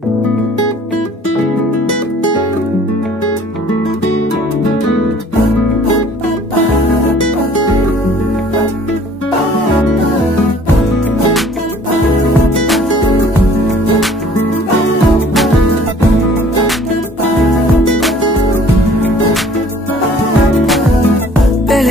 पहले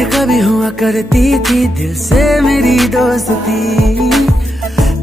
कभी हुआ करती थी दिल से मेरी दोस्ती।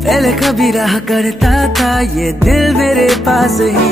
पहले कभी रहा करता था, ये दिल मेरे पास ही।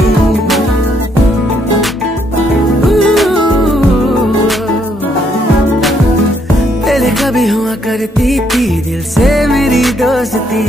पहले कभी हुआ करती थी, दिल से मेरी दोस्ती।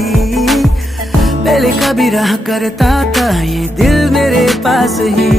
पहले कभी रहा करता था, ये दिल मेरे पास ही।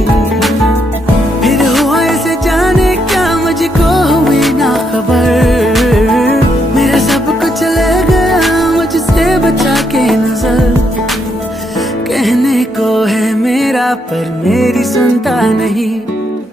कहने को है मेरा, पर मेरी सुनता नहीं।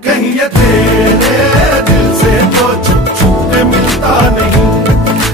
कहीं ये तेरे दिल से तो छुप छुप मिलता नहीं।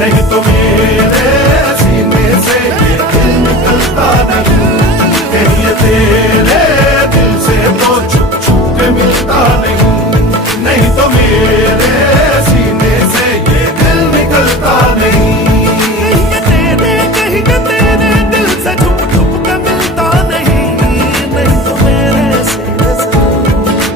नहीं तो मेरे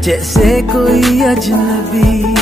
जैसे कोई अजनबी।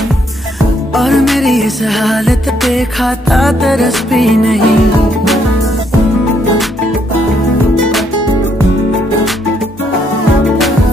और मेरी इस हालत पे खाता तरस भी नहीं।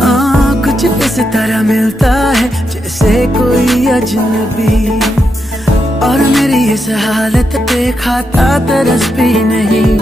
आ, कुछ इस तरह मिलता है जैसे कोई अजनबी। और मेरी इस हालत पे खाता तरस भी नहीं।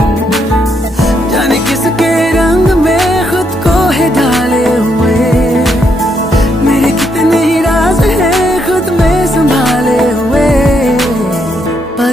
जाने किसके रंग में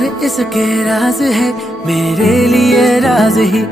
और इसके राज है, मेरे लिए राज ही।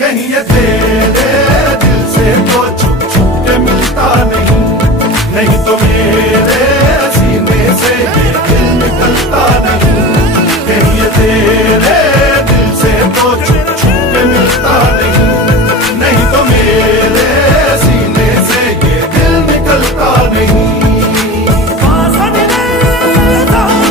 कहीं ये दे दे दिल से तो चुप